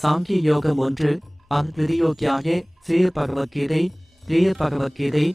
சாங்கிய யோகம் ஒன்று அத்விதியோத்தியாய ஸ்ரீய பகவத்கீதை பிரிய பகவத்கீதை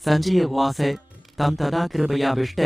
சஞ்சய வாச தம் ததா கிருபயாவிஷ்ட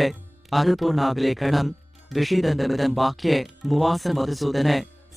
அருபூர்ணாவிலேகணம் விஷிதந்தமிதம் வாக்கிய முவாச மதுசூதன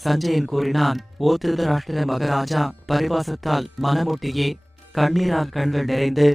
சஞ்சயன் கூறினான் ஓ திருதராஷ்டிர மகராஜா பரிவாசத்தால் மனமொட்டியே கண்ணீரால் கண்கள் நிறைந்து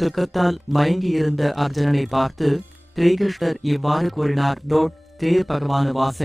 துக்கத்தால் மயங்கியிருந்த அர்ஜுனனை பார்த்து ஸ்ரீகிருஷ்ணர் இவ்வாறு கூறினார் டோட் தீர் பகவானு வாச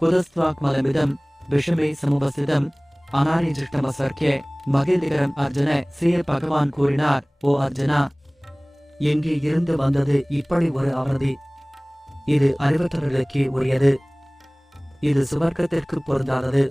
குதஸ்துவாக் மலமிதம் விஷமே சமுபசிதம் அனாரிஜிஷ்டமசர்க்கிய மகிழ்திகரம் அர்ஜுன ஸ்ரீ பகவான் கூறினார் ஓ அர்ஜுனா எங்கே இருந்து வந்தது இப்படி ஒரு அவதி இது அறிவற்றவர்களுக்கே உரியது இது சுவர்க்கத்திற்கு பொருந்தாதது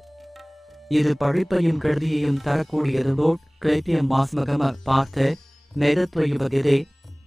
இது பழிப்பையும் கழுதியையும் தரக்கூடியது நோட் கிளைத்தியம் மாஸ்மகம பார்த்து நைதத்வயுபகிதே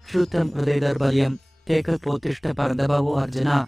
ஸ்ருத்தம் ஹிருதயதர்பல்யம் தேக்க போத்திஷ்ட பரந்தபவோ அர்ஜுனா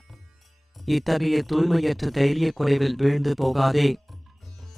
இத்தகைய தூய்மையற்ற தைரிய குறைவில் வீழ்ந்து போகாதே.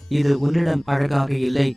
இது உன்னிடம் அழகாக இல்லை.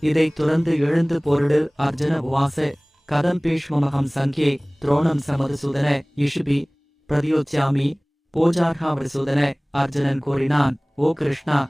இதை துறந்து எழுந்து போரிடு அர்ஜுன உவாச. கதம் பீஷ்மமகம் சங்கே துரோணம் சமதுசூதன இஷுபி பிரதியோத்யாமி பூஜார்ஹாவரிசூதன அர்ஜுனன் கூறினான் ஓ கிருஷ்ணா!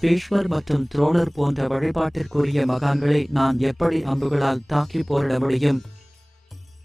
பீஷ்மர் மற்றும் துரோணர் போன்ற வழிபாட்டிற்குரிய மகான்களை நான் எப்படி அம்புகளால் தாக்கி போரிட முடியும்?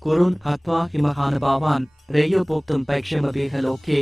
குருன் அத்வா ஹிமகானுபாவான் ரேயோ போக்தும் பைக்ஷமபீக லோகே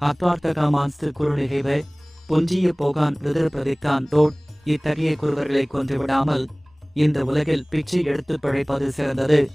அத்வார்த்தகாமான்ஸ்து குருநிகைவ புஞ்சிய போகான் ருதிர பிரதித்தான் டோட் இத்தகைய குருவர்களை கொன்றுவிடாமல் இந்த உலகில் பிச்சை எடுத்து பிழைப்பது சிறந்தது.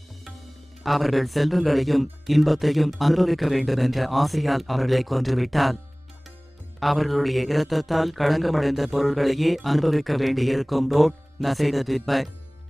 அவர்கள் செல்வங்களையும் இன்பத்தையும் அனுபவிக்க வேண்டும் என்ற ஆசையால் அவர்களை கொன்றுவிட்டால் அவர்களுடைய இரத்தத்தால் களங்கமடைந்த பொருள்களையே அனுபவிக்க வேண்டியிருக்கும் டோட் நசைத திப்ப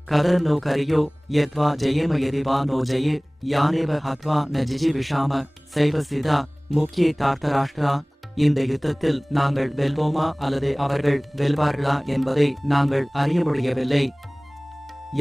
கதர் நோ கரியோ யத்வா ஜெயம எரிவா நோ ஜெய யானேவ ஹத்வா ந ஜிஜி விஷாம சைவ சிதா முக்கிய தார்த்தராஷ்டிரா. இந்த யுத்தத்தில் நாங்கள் வெல்வோமா அல்லது அவர்கள் வெல்வார்களா என்பதை நாங்கள் அறிய முடியவில்லை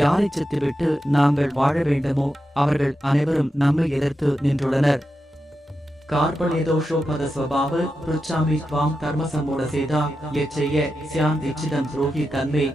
யாரை செத்துவிட்டு நாங்கள் வாழ வேண்டுமோ அவர்கள் அனைவரும் நம்மை எதிர்த்து நின்றுள்ளனர். ಕಾರ್ಪಣ್ಯದೋಷೋಪದ ಸ್ವಭಾವ ಪೃಚ್ಛಾಮಿ ತ್ವಾಂ ಕರ್ಮಸಮ್ಮೂಢಸೇದ ಯಚ್ಚೆಯ ಸ್ಯಾನ್ ದಿಚ್ಛಿತಂ ದ್ರೋಹಿ ತನ್ಮೇ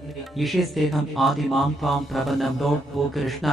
ಇಷೇಸ್ತೇಹಂ ಆದಿ ಮಾಂ ತ್ವಾಂ ಪ್ರಬಂಧಂ ನೋಟ್ ಓ ಕೃಷ್ಣ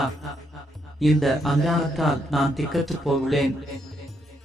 இந்த அஞ்ஞானத்தால் நான் திக்கற்று போயுள்ளேன்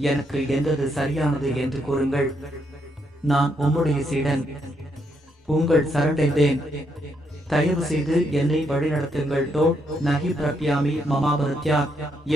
எனக்கு எந்தது சரியானது என்று கூறுங்கள் நான் உம்முடைய சீடன் உங்கள் சரடைந்தேன் தயவு செய்து என்னை வழிநடத்துங்கள். டோட் நகி பிரப்யாமி மமாபரத்யா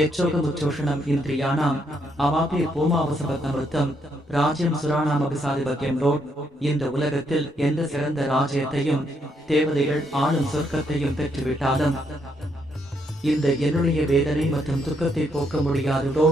எச்சோகமுச்சோஷணம் இந்திரியானாம் அவாபி பூமாவசபத்னவருத்தம் ராஜ்யம் சுராணாம் அபிசாதிபத்தியம் டோட் இந்த உலகத்தில் எந்த சிறந்த ராஜ்யத்தையும் தேவதைகள் ஆளும் சொர்க்கத்தையும் பெற்றுவிட்டாலும் இந்த என்னுடைய வேதனை மற்றும் துக்கத்தை போக்க முடியாததோ?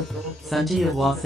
சஞ்சய வாச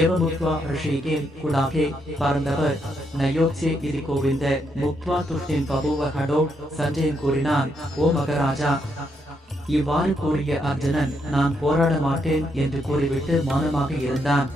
ஏவமுத்வா ரிஷிகே குடாகே பரந்தவர் நயோச்சே இது கோவிந்த முக்வா துஷ்டின் பபுவ ஹடோ சஞ்சயன் கூறினான் ஓ மகராஜா இவ்வாறு கூறிய அர்ஜுனன் நான் போராட மாட்டேன் என்று கூறிவிட்டு மௌனமாக இருந்தான்.